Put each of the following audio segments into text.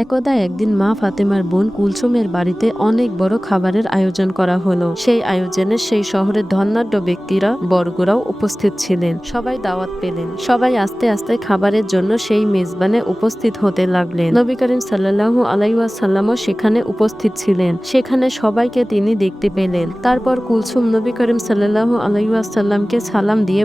একদা একদিন মা ফাতেমার বোন কুলসুমের বাড়িতে অনেক বড় খাবারের আয়োজন করা হলো। সেই আয়োজনে সেই শহরের ধনাঢ্য ব্যক্তিরা বর্গরাও উপস্থিত ছিলেন। সবাই দাওয়াত পেলেন। সবাই আস্তে আস্তে খাবারের জন্য সেই মেজবানে উপস্থিত হতে লাগলেন। নবী করিম সাল্লাহু আলাইসাল্লামও সেখানে উপস্থিত ছিলেন। সেখানে সবাইকে তিনি দেখতে পেলেন। তারপর কুলসুম নবী করিম সাল্লাহু আলাইসাল্লামকে সালাম দিয়ে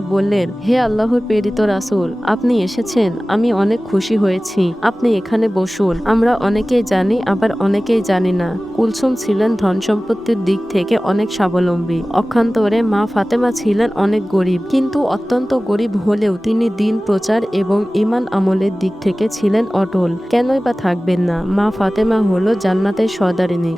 বললেন, হে আল্লাহর প্রেরিত রাসূল, আপনি এসেছেন, আমি অনেক খুশি হয়েছি। আপনি এখানে বসুন। আমরা অনেকেই জানি, আবার অনেকেই জানি না। কুলসুম ছিলেন ধন সম্পত্তির দিক থেকে অনেক স্বাবলম্বী। অক্ষান্তরে মা ফাতেমা ছিলেন অনেক গরিব, কিন্তু অত্যন্ত গরিব হলেও তিনি দিন প্রচার এবং ইমান আমলের দিক থেকে ছিলেন অটল। কেনই বা থাকবেন না, মা ফাতেমা হলো জান্নাতের সর্দারিনী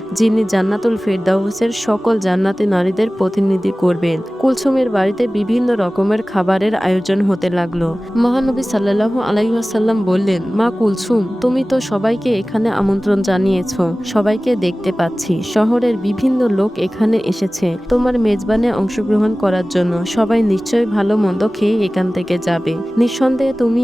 যিনি জান্নাতুল ফেরদাউসের সকল জান্নাতি নারীদের প্রতিনিধি করবেন। কুলসুমের বাড়িতে বিভিন্ন রকমের খাবারের আয়োজন হতে লাগল। মহানবী সাল্লাহ আলাইসাল্লাম বললেন, মা কুলসুম, তুমি তো সবাইকে এখানে আমন্ত্রণ জানিয়েছ। সবাইকে দেখতে পাচ্ছি। শহরের বিভিন্ন লোক এখানে এসেছে। তোমার মেজবানে অংশগ্রহণ করার জন্য সবাই নিশ্চয়ই ভালো মন্দ খেয়ে এখান থেকে যাবে। নিঃসন্দেহে তুমি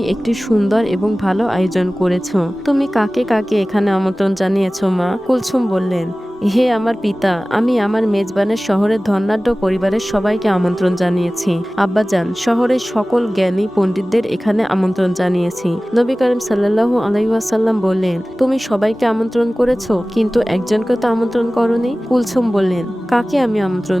একটি সুন্দর এবং ভালো আয়োজন করেছ। তুমি কাকে কাকে এখানে আমন্ত্রণ জানিয়েছ মা? কুলছুম বললেন হে আমার পিতা, আমি আমার মেজবানের শহরের ধনাঢ্য পরিবারের সবাইকে আমন্ত্রণ জানিয়েছি। আব্বাজান, শহরের সকল জ্ঞানী পণ্ডিতদের এখানে আমন্ত্রণ জানিয়েছি। নবী করিম সাল্লাহু আলাইসাল্লাম বললেন, তুমি সবাইকে আমন্ত্রণ করেছ, কিন্তু একজনকে তো আমন্ত্রণ করনি? কুলসুম বললেন, কাকে আমি আমন্ত্রণ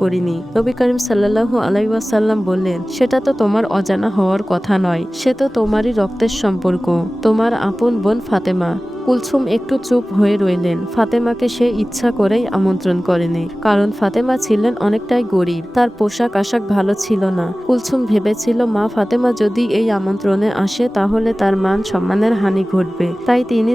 করিনি? নবী করিম সাল্লাহু আলাইসাল্লাম বললেন, সেটা তো তোমার অজানা হওয়ার কথা নয়, সে তো তোমারই রক্তের সম্পর্ক। তোমার আপন বোন ফাতেমা কুলসুম একটু চুপ হয়ে রইলেন। ফাতেমাকে সে ইচ্ছা করেই আমন্ত্রণ করেনি, কারণ ফাতেমা ছিলেন অনেকটাই গরিব, তার পোশাক আশাক ভালো ছিল না। কুলসুম ভেবেছিল, মা, ফাতেমা যদি এই আমন্ত্রণে আসে, তাহলে তার মান সম্মানের হানি ঘটবে। তাই তিনি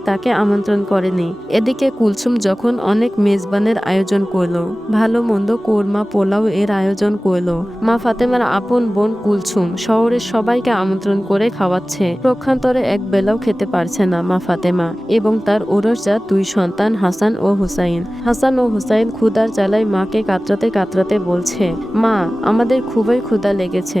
তাকে আমন্ত্রণ করেনি। এদিকে কুলসুম যখন অনেক মেজবানের আয়োজন করল, ভালো মন্দ কোরমা পোলাও এর আয়োজন করল, মা ফাতেমার আপন বোন কুলসুম শহরের সবাইকে আমন্ত্রণ করে খাওয়াচ্ছে প্রক্ষান্তরে এক বেলাও খেতে পারছে না মা ফাতেমা। এবং তার ওরসজাত দুই সন্তান হাসান ও হুসাইন। হাসান ও হুসাইন ক্ষুদার জ্বালায় মাকে কাতরাতে কাতরাতে বলছে, মা, আমাদের খুবই ক্ষুধা লেগেছে,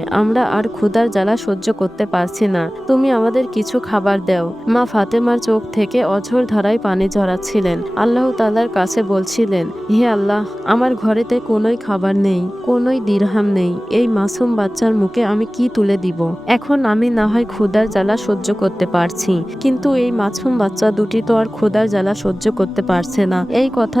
আমরা আর ক্ষুধার জ্বালা সহ্য করতে পারছি না। তুমি আমাদের কিছু খাবার দাও। মা ফাতেমার চোখ থেকে অঝোর ধারায় পানি ঝরাচ্ছিলেন। আল্লাহ তালার কাছে বলছিলেন, হে আল্লাহ, আমার ঘরেতে কোনোই খাবার নেই, কোনোই দিরহাম নেই। এই মাসুম বাচ্চার মুখে আমি কি তুলে দিব? এখন আমি না হয় ক্ষুধার জ্বালা সহ্য করতে পারছি, কিন্তু এই মাসুম বাচ্চা দুটি তো আর ক্ষুদার জ্বালা সহ্য করতে পারছে না। এই কথা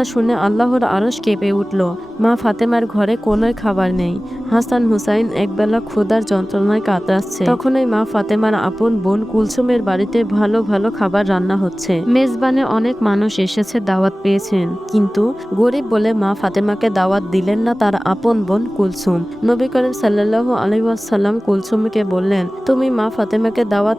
শুনে আল্লাহর আরস কেঁপে উঠল। মা ফাতেমার ঘরে কোনোই খাবার নেই। হাসান হুসাইন একবেলা ক্ষুধার যন্ত্রণায় কাতরাচ্ছে। তখনই মা ফাতেমার আপন বোন কুলসুমের বাড়িতে ভালো ভালো খাবার রান্না হচ্ছে। মেজবানে অনেক মানুষ এসেছে দাওয়াত পেয়েছেন। কিন্তু গরিব বলে মা ফাতেমাকে দাওয়াত দিলেন না তার আপন বোন কুলসুম। নবী করিম সাল্লাহ আলহাসাল্লাম কুলসুমকে বললেন, তুমি মা ফাতেমাকে দাওয়াত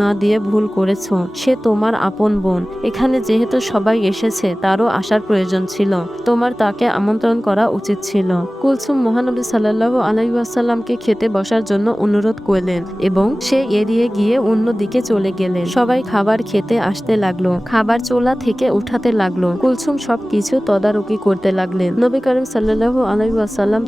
না দিয়ে ভুল করেছ। সে তোমার আপন বোন। এখানে যেহেতু সবাই এসেছে, তারও আসার প্রয়োজন ছিল। তোমার তাকে আমন্ত্রণ করা উচিত ছিল। কুলসুম মহানবী সাল্লাহ আলাইসাল্লামকে খেতে বসার জন্য অনুরোধ করলেন এবং সে এড়িয়ে গিয়ে অন্য দিকে চলে গেলেন। সবাই খাবার খেতে আসতে লাগল, খাবার চোলা থেকে উঠাতে লাগল। কুলসুম সব কিছু তদারকি করতে লাগলেন। নবী করিম সাল্লাহ আলাইসাল্লাম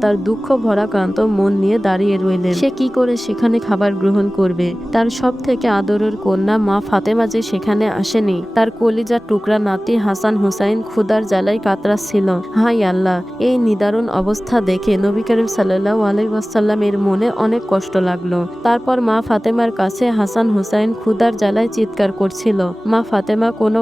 তার দুঃখ ভরাক্রান্ত মন নিয়ে দাঁড়িয়ে রইলেন। সে কি করে সেখানে খাবার গ্রহণ করবে? তার সব থেকে আদরের কন্যা মা ফাতেমা যে সেখানে আসেনি, তার কলিজার টুকরা নাতি হাসান হুসাইন ক্ষুদার জ্বালায় কাতরাচ্ছিল। হাই আল্লাহ, এই নিদারুণ অবস্থা দেখে নবী করিম সাল্লাহ আলাইসাল্লামের মনে অনেক কষ্ট লাগল। তারপর মা ফাতেমার কাছে হাসান হুসাইন ক্ষুদার জ্বালায় চিৎকার করছিল। মা ফাতেমা কোনো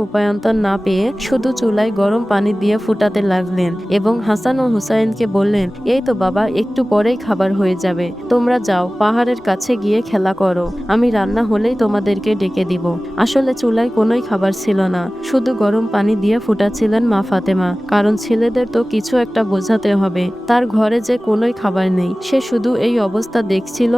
উপায়ন্তর না পেয়ে শুধু চুলায় গরম পানি দিয়ে ফুটাতে লাগলেন এবং হাসান ও হুসাইনকে বললেন, এই তো বাবা, একটু পরেই খাবার হয়ে যাবে। তোমরা যাও, পাহাড়ের কাছে গিয়ে খেলা করো। আমি রান্না হলেই তোমাদেরকে ডেকে দিব। আসলে চুলায় কোনোই খাবার ছিল না। শুধু গরম পানি দিয়ে ফুটাচ্ছিলেন মা ফাতেমা। কারণ ছেলেদের তো কিছু একটা বোঝাতে হবে। তার ঘরে যে কোনোই খাবার নেই। সে শুধু এই অবস্থা দেখছিল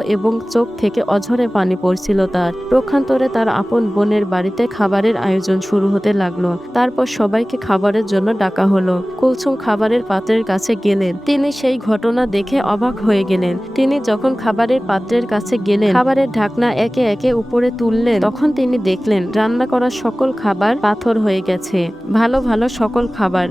এবং চোখ থেকে অঝরে পানি পড়ছিল তার। প্রক্ষান্তরে তার আপন বোনের বাড়িতে খাবারের আয়োজন শুরু হতে লাগল। তারপর সবাইকে খাবারের জন্য ডাকা হলো। কুলসুম খাবারের পাত্রের কাছে গেলেন। তিনি সেই ঘটনা দেখে অবাক হয়ে গেলেন। তিনি যখন খাবারের পাত্রের কাছে গেলেন, খাবারের ঢাকনা একে একে উপরে তুললেন। তখন তিনি দেখলেন, রান্না করা সকল খাবার পাথর হয়ে গেছে। ভালো ভালো সকল খাবার।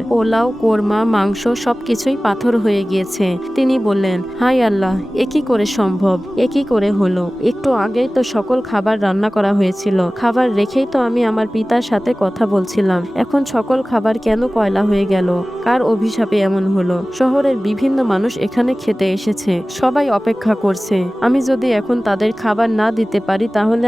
পোলাও, কোরমা, মাংস সবকিছুই পাথর হয়ে গিয়েছে। তিনি বললেন হাই আল্লাহ, এ কি করে সম্ভব? এ কি করে হলো? একটু আগেই তো সকল খাবার রান্না করা হয়েছিল। খাবার রেখেই তো আমি আমার পিতার সাথে কথা বলছিলাম। এখন সকল খাবার কেন কয়লা হয়ে গেল? কার অভিশাপে এমন হলো? শহরের বিভিন্ন মানুষ এখানে খেতে এসেছে। সবাই অপেক্ষা করছে। আমি যদি এখন তাদের খাবার না দিতে পারি, তাহলে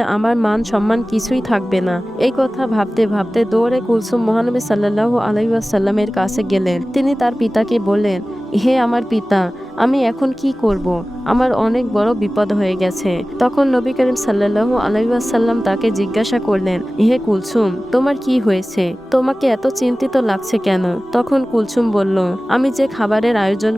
আমার মান সম্মান কিছুই থাকবে না। এই কথা ভাবতে ভাবতে দৌড়ে কুলসুম মহানবী সাল্লাহ আলাইসাল্লামের কাছে গেলেন। তিনি তার পিতাকে বললেন হে আমার পিতা আমি এখন কি করব। আমার অনেক বড় বিপদ হয়ে গেছে। তখন নবী করিম সাল্লাহ আলাইসাল্লাম তাকে জিজ্ঞাসা করলেন হে কুলসুম, তোমার কি হয়েছে? তোমাকে এত চিন্তিত লাগছে কেন? তখন কুলসুম বলল, আমি যে খাবারের আয়োজন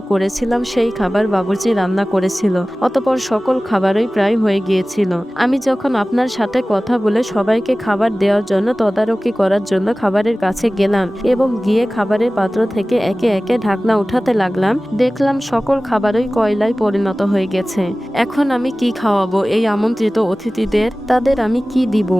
করেছিলাম, সেই খাবার বাবুর্চি রান্না করেছিল। অতপর সকল খাবারই প্রায় হয়ে গিয়েছিল। আমি যখন আপনার সাথে কথা বলে সবাইকে খাবার দেওয়ার জন্য তদারকি করার জন্য খাবারের কাছে গেলাম এবং গিয়ে খাবারের পাত্র থেকে একে একে ঢাকনা উঠাতে লাগলাম, দেখলাম সকল খাবারই কয়লায় পরিণত হয়ে গেছে। এখন আমি কি খাওয়াবো এই আমন্ত্রিত অতিথিদের? তাদের আমি কি দিব?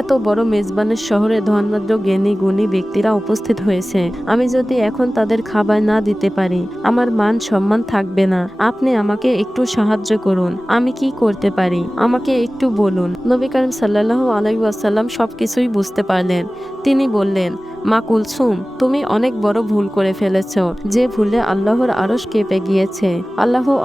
এত বড় মেজবানের শহরে ধনাঢ্য জ্ঞানী গুণী ব্যক্তিরা উপস্থিত হয়েছে। আমি যদি এখন তাদের খাবার না দিতে পারি, আমার মান সম্মান থাকবে না। আপনি আমাকে একটু সাহায্য করুন। আমি কি করতে পারি? আমাকে একটু বলুন। নবী করিম সাল্লাহ আলাইসাল্লাম সবকিছুই বুঝতে পারলেন। তিনি বললেন মা কুলসুম, তুমি অনেক বড় ভুল করে ফেলেছ। যে ভুলে আল্লাহর আরস কেঁপে গিয়েছে, আল্লাহ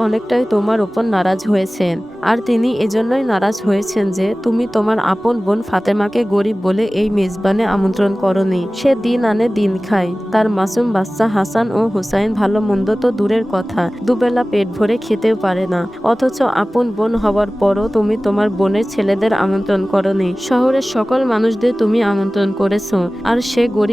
অনেকটাই তোমার উপর নারাজ হয়েছেন। আর তিনি এজন্যই নারাজ হয়েছেন যে, তুমি তোমার আপন বোন ফাতেমাকে গরিব বলে এই মেজবানে আমন্ত্রণ করনি। সে দিন আনে দিন খায়। তার মাসুম বাচ্চা হাসান ও হুসাইন ভালো মন্দ তো দূরের কথা, দুবেলা পেট ভরে খেতেও পারে না। অথচ আপন বোন হওয়ার পরও তুমি তোমার বোনের ছেলেদের আমন্ত্রণ করনি। শহরের সকল মানুষদের তুমি আমন্ত্রণ করেছ, আর সে গরিব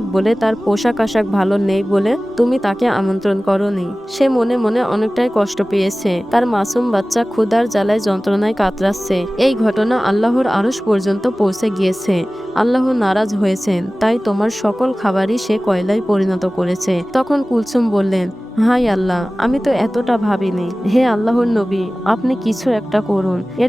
বলে তার পোশাক আশাক ভালো নেই বলে তুমি তাকে আমন্ত্রণ করনি। সে মনে মনে অনেকটাই কষ্ট পেয়েছে। তার মাসুম বাচ্চা ক্ষুধার জ্বালায় যন্ত্রণায় কাতরাচ্ছে। এই ঘটনা আল্লাহর আড়স পর্যন্ত পৌঁছে গিয়েছে। আল্লাহ নারাজ হয়েছেন। তাই তোমার সকল খাবারই সে কয়লায় পরিণত করেছে। তখন কুলসুম বললেন হাই আল্লাহ, আমি তো এতটা ভাবিনি। হে আল্লাহর নবী, আপনি কিছু একটা করুন। এর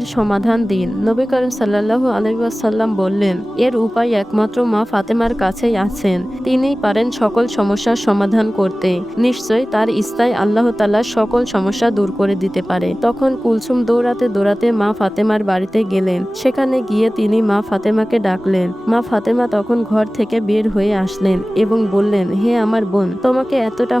সমাধান দিন। নবী করিম সাল্লাহ আলহাসাল্লাম বললেন, এর উপায় একমাত্র মা ফাতেমার কাছেই আছেন। তিনিই পারেন সকল সমস্যার সমাধান করতে। নিশ্চয় তার ইস্তায় আল্লাহ তালা সকল সমস্যা দূর করে দিতে পারে। তখন কুলসুম দৌড়াতে দৌড়াতে মা ফাতেমার বাড়িতে গেলেন। সেখানে গিয়ে তিনি মা ফাতেমাকে ডাকলেন। মা ফাতেমা তখন ঘর থেকে বের হয়ে আসলেন এবং বললেন, হে আমার বোন, তোমাকে এতটা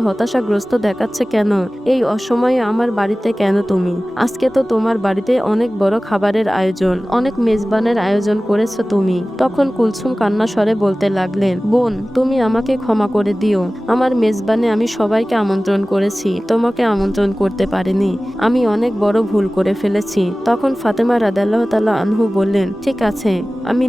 হতাশাগ্রস্ত দেখাচ্ছে কেন? এই অসময়ে আমার বাড়িতে কেন তুমি? আজকে তো তোমার বাড়িতে অনেক বড় খাবারের আয়োজন, অনেক মেজবানের আয়োজন করেছ তুমি। তখন কুলসুম কান্না স্বরে বলতে লাগলেন, বোন, তুমি আমাকে ক্ষমা করে দিও। আমার মেজবানে আমি সবাইকে আমন্ত্রণ করেছি, তোমাকে আমন্ত্রণ করতে পারিনি। আমি অনেক বড় ভুল করে ফেলেছি। তখন ফাতেমা রাদাল্লাহ তাল্লাহ আনহু বললেন, ঠিক আছে, আমি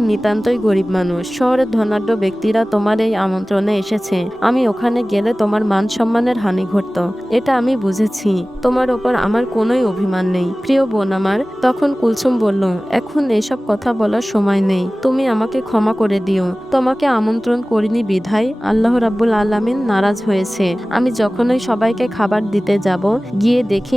নিতান্তই গরিব মানুষ। শহরের ধনাঢ্য ব্যক্তিরা তোমার এই আমন্ত্রণে এসেছে। আমি ওখানে গেলে তোমার মান সম্মানের হানি ঘটত, এটা আমি বুঝেছি। তোমার ওপর আমার কোনোই অভিমান নেই। প্রিয় বোন আমার, তখন কুলসুম বলল, এখন এসব কথা বলার সময় নেই। তুমি আমাকে ক্ষমা করে দিও। তোমাকে আমন্ত্রণ করিনি বিধায়, আল্লাহ রাব্বুল আলামিন নারাজ হয়েছে। আমি যখনই সবাইকে খাবার দিতে যাব, গিয়ে দেখি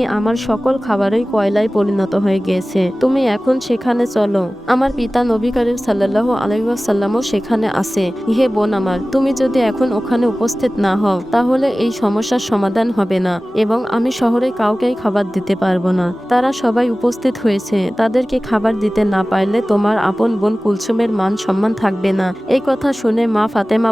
আমার সকল খাবারই কয়লায় পরিণত হয়ে গিয়েছে তুমি এখন সেখানে চলো। আমার পিতা নবী করিম সাল্লাহ আলাইসাল্লামও সেখানে আছে। হে বোন আমার, তুমি যদি এখন ওখানে উপস্থিত না হও, তাহলে এই সমস্যার সমাধান হবে না এবং আমি শহরে কাউকেই খাবার দিতে পারব না। তারা সবাই উপস্থিত হয়েছে। তাদেরকে খাবার দিতে না পারলে তোমার আপন বোন কুলসুমের মান সম্মান থাকবে না। এই কথা শুনে মা ফাতেমা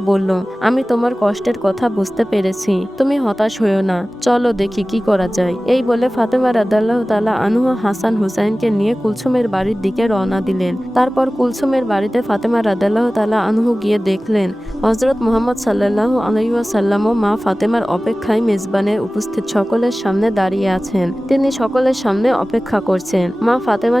বলল, আমি তোমার কষ্টের কথা বুঝতে পেরেছি। তুমি হতাশ হইও না। চলো দেখি কি করা যায়। এই বলে ফাতেমা রাদাল্লাহ তালা আনুহা হাসান হুসাইনকে নিয়ে কুলসুমের বাড়ির দিকে রওনা দিলেন। তারপর কুলসুমের বাড়িতে ফাতেমা রাদাল্লাহ তালা আনহু গিয়ে দেখলেন হজরত মোহাম্মদ সাল্লাহ আলহিউসাল্লাম ও মা ফাতেমার অপেক্ষায় মেজবানের উপস্থিত সকলের সামনে দাঁড়িয়ে আছেন। তিনি সকলের সামনে অপেক্ষা করছেন। মা ফাতেমা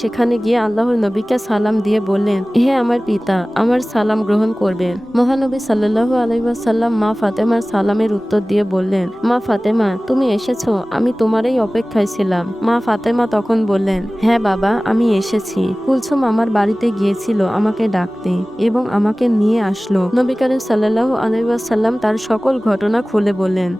সেখানে গিয়ে আল্লাহর নবীকে সালাম দিয়ে বললেন, হে আমার পিতা, আমার সালাম গ্রহণ করবেন। মহানবী সাল্লাহ আলহিউসাল্লাম মা ফাতেমার সালামের উত্তর দিয়ে বললেন, মা ফাতেমা, তুমি এসেছ, আমি তোমারই অপেক্ষায় ছিলাম। মা ফাতেমা তখন বললেন হ্যাঁ বাবা, আমি এসেছি। কুলসুম আমার বাড়িতে গিয়েছিল, আমাকে ডাকতে এবং আমাকে নিয়ে আসলো। নবী করিম সাল্লাহ আলাইসাল্লাম তার সকল ঘটনা খুলে বললেন।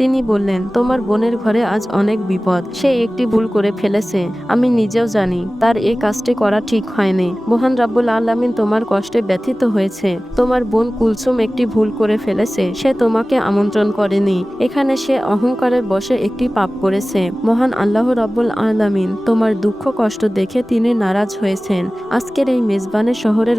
তিনি বললেন বললেন তোমার বোনের ঘরে আজ অনেক বিপদ। সে একটি ভুল করে ফেলেছে। আমি নিজেও জানি, তার এই কাজটি করা ঠিক হয়নি। মহান রাব্বুল আলামিন তোমার কষ্টে ব্যথিত হয়েছে। তোমার বোন কুলসুম একটি ভুল করে ফেলেছে। সে তোমাকে আমন্ত্রণ করেনি। এখানে সে অহংকারের বসে একটি পাপ করেছে। মহান আল্লাহ রাব্বুল আলামিন তোমার দুঃখ কষ্ট দেখে তিনি নারাজ হয়েছেন। আজকের এই মেজবানের শহরের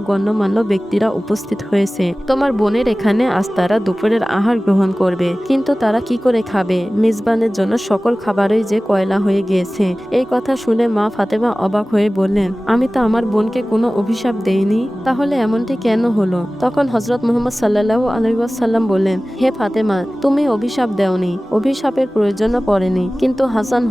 গণ্যমান্য ব্যক্তিরা উপস্থিত হয়েছে। তোমার বোনের এখানে আজ তারা দুপুরের আহার গ্রহণ করবে। কিন্তু তারা কি করে খাবে? মেজবানের জন্য সকল খাবারই যে কয়লা হয়ে গিয়েছে। এই কথা শুনে মা ফাতেমা অবাক হয়ে বললেন, আমি তো আমার বোনকে কোনো অভিশাপ দেইনি। তাহলে এমনটি কেন হলো? তখন হজরত মোহাম্মদ সাল্লাহ আলহাসাল্লাম বললেন, হে ফাতেমা, তুমি অভিশাপ দেওনি। অভিশাপের প্রয়োজনও পড়েনি। কিন্তু হাসান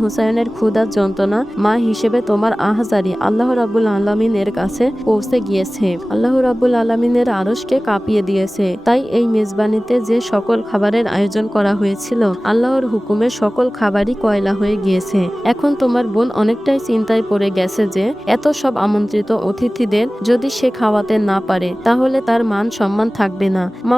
হুসাইনের ক্ষুধার যন্ত্রণা মা হিসেবে তোমার আহাজারি আল্লাহ রাবুল আলমিনের কাছে পৌঁছে গিয়েছে। আল্লাহ রাবুল আলমিনের আরসকে কাঁপিয়ে দিয়েছে। তাই এই মেজবানিতে যে সকল খাবারের আয়োজন করা হয়েছিল, আল্লাহর হুকুমে সকল খাবারই কয়লা হয়ে গিয়েছে। এখন তোমার বোন অনেকটাই চিন্তায় পড়ে গেছে যে, এত সব আমন্ত্রিত অতিথিদের যদি সে খাওয়াতে না পারে, তাহলে তার মান সম্মান থাকবে না। মা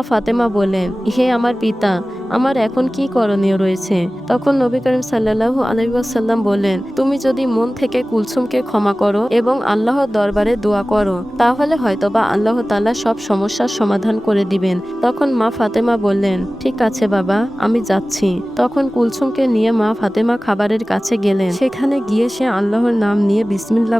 ফাতেমা বলেন হে আমার পিতা, আমার এখন কি করণীয় রয়েছে? তখন নবী করিম সাল্লাহ আলহাসাল্লাম বললেন, তুমি যদি মন থেকে কুলসুমকে ক্ষমা করো এবং আল্লাহর দরবারে দোয়া করো, তাহলে হয়তোবা আল্লাহ তালা সব সমস্যার সমাধান করে দিবেন। তখন মা ফাতেমা বললেন, ঠিক আছে বাবা, আমি যাচ্ছি। তখন কুলসুমকে নিয়ে মা ফাতেমা খাবারের কাছে গেলেন। সেখানে গিয়ে সে আল্লাহর নাম নিয়ে বিসমিল্লা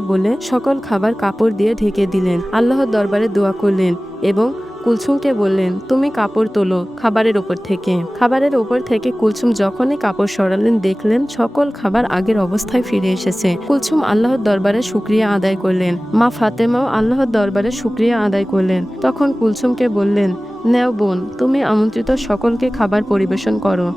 বলে সকল খাবার কাপড় দিয়ে ঢেকে দিলেন। আল্লাহর দরবারে দোয়া করলেন এবং কুলসুমকে বললেন, তুমি কাপড় তোলো খাবারের ওপর থেকে। খাবারের ওপর থেকে কুলসুম যখনই কাপড় সরালেন, দেখলেন সকল খাবার আগের অবস্থায় ফিরে এসেছে। কুলসুম আল্লাহর দরবারে শুক্রিয়া আদায় করলেন। মা ফাতেমাও আল্লাহর দরবারে শুক্রিয়া আদায় করলেন। তখন কুলসুমকে বললেন নেও বোন, তুমি আমন্ত্রিত সকলকে খাবার পরিবেশন করো।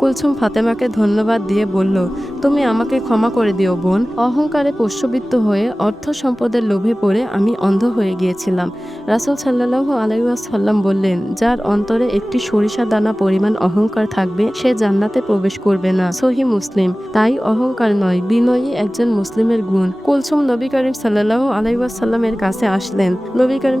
কুলসুম ফাতেমাকে ধন্যবাদ দিয়ে বলল, তুমি আমাকে ক্ষমা করে দিও বোন। অহংকারে পোষ্যবিত্ত হয়ে অর্থ সম্পদের লোভে পড়ে আমি অন্ধ হয়ে গিয়েছিলাম। রাসুল সাল্লাহ আলাইসাল্লাম বললেন, যার অন্তরে একটি সরিষা দানা পরিমাণ অহংকার থাকবে, সে জান্নাতে প্রবেশ করবে না। সহি মুসলিম, তাই অহংকার নয়, বিনয়ী একজন মুসলিমের গুণ। কুলসুম নবী করিম সাল্লাহ আলাইসাল্লামের কাছে আসলেন। নবী করিম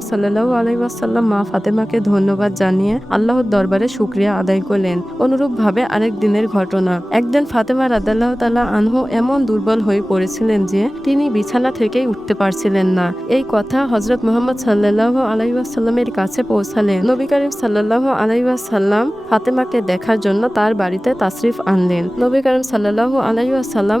সাল্লাহ আলাইসাল্লাম মা ফাতেমাকে ধন্যবাদ জানিয়ে আল্লাহর দরবারে শুক্রিয়া আদায় করলেন। অনুরূপভাবে আরেক দিনের ঘটনা। একদিন ফাতেমা রাদাল্লাহ তালা আনহু এমন দুর্বল হয়ে পড়েছিলেন যে, তিনি বিছানা থেকেই উঠতে পারছিলেন না। এই কথা হজরত মোহাম্মদ সাল্লাহ আলাইসাল্লামের কাছে পৌঁছালেন। নবী করিম সাল্লাহ আলাইসাল্লাম ফাতেমাকে দেখার জন্য তার বাড়িতে তাসরিফ আনলেন। নবী করিম সাল্লাহ আলাইসাল্লাম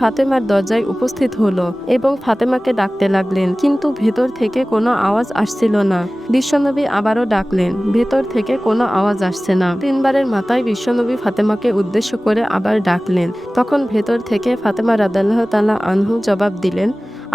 ফাতেমার দরজায় উপস্থিত হলো এবং ফাতেমাকে ডাকতে লাগলেন, কিন্তু ভেতর থেকে কোনো আওয়াজ আসছিল না। বিশ্বনবী আবারও ডাকলেন, ভেতর থেকে কোনো আওয়াজ আসছে না। তিনবারের মাথায় বিশ্বনবী ফাতেমাকে উদ্দেশ্য করে আবার ডাকলেন। তখন ভেতর থেকে ফাতেমা রাদাল্লাহ তালা আনহু জবাব দিলেন,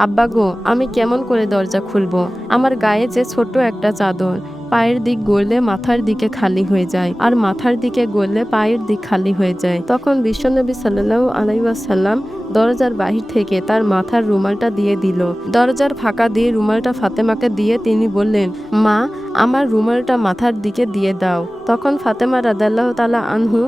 আব্বা গো, আমি কেমন করে দরজা খুলবো? আমার গায়ে যে ছোট্ট একটা চাদর, পায়ের দিক গড়লে মাথার দিকে খালি হয়ে যায় আর মাথার দিকে গড়লে পায়ের দিক খালি হয়ে যায়। তখন বিশ্বনবী সাল্লাহ আলাইসাল্লাম দরজার বাহির থেকে তার মাথার রুমালটা দিয়ে দিল। দরজার ফাঁকা দিয়ে রুমালটা ফাতেমাকে দিয়ে তিনি বললেন, মা, আমার রুমালটা মাথার দিকে দিয়ে দাও। তখন ফাতেমা রাদাল্লাহ তালা আনহু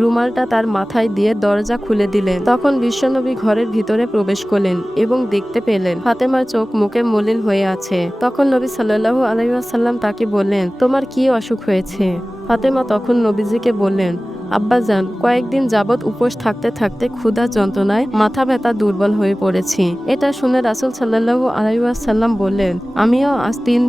রুমালটা তার মাথায় দিয়ে দরজা খুলে দিলেন। তখন বিশ্বনবী ঘরের ভিতরে প্রবেশ করলেন এবং দেখতে পেলেন ফাতেমার চোখ মুখে মলিন হয়ে আছে। তখন নবী সাল্লাহ আলাইসাল্লাম তাকে বললেন, তোমার কি অসুখ হয়েছে? ফাতেমা তখন নবীজিকে বললেন আব্বাজান কয়েকদিন যাবৎ উপোস থাকতে থাকতে ক্ষুধা যন্ত্রণায় মাথা ব্যথা দুর্বল হয়ে পড়েছি। এটা শুনে রাসুল সাল্লাহু আলাইসাল্লাম বললেন, আমিও আজ তিন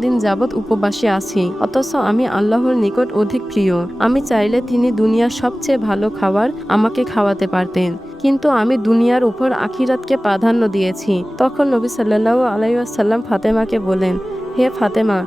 দিন যাবৎ উপবাসী আছি, অথচ আমি আল্লাহর নিকট অধিক প্রিয়। আমি চাইলে তিনি দুনিয়ার সবচেয়ে ভালো খাবার আমাকে খাওয়াতে পারতেন। কিন্তু আমি দুনিয়ার উপর আখিরাতকে প্রাধান্য দিয়েছি। তখন নবী সাল্লাহ আলাইসাল্লাম ফাতেমাকে বলেন হে ফাতেমা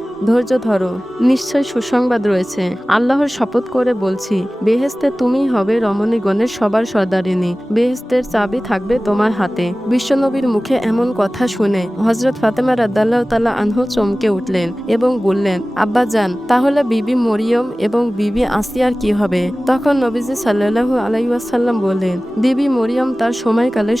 ধৈর্য ধরো, নিশ্চয় সুসংবাদ রয়েছে। আল্লাহর শপথ করে বলছি বেহেস্তে তুমি হবে রমণীগণের সবার সর্দারিনী বেহেস্তের চাবি থাকবে তোমার হাতে। বিশ্বনবীর মুখে এমন কথা শুনে হজরত ফাতেমা রাদ্দাল্লাহ তালা আনহু চমকে উঠলেন এবং বললেন, আব্বা যান, তাহলে বিবি মরিয়ম এবং বিবি আসিয়ার কি হবে? তখন নবীজি সাল্লাহু আলাইসাল্লাম বললেন, বিবি মরিয়ম তার সময়কালের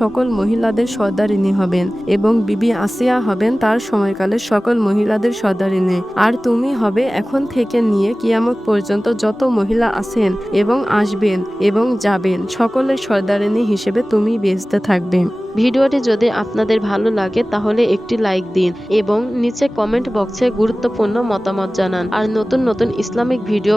সকল মহিলাদের সর্দারিনী হবেন এবং বিবি আসিয়া হবেন তার সময়কালের সকল মহিলাদের সর্দারিনী আর তুমি হবে এখন থেকে নিয়ে কিয়ামত পর্যন্ত যত মহিলা আছেন এবং আসবেন এবং যাবেন, সকলের সর্দারিনী হিসেবে তুমি বেঁচতে থাকবে। ভিডিওটি যদি আপনাদের ভালো লাগে তাহলে একটি লাইক দিন এবং নিচে কমেন্ট বক্সে গুরুত্বপূর্ণ মতামত জানান। আর নতুন নতুন ইসলামিক ভিডিও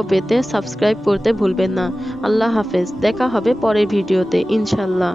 পেতে সাবস্ক্রাইব করতে ভুলবেন না। আল্লাহ হাফেজ, দেখা হবে পরের ভিডিওতে ইনশাল্লাহ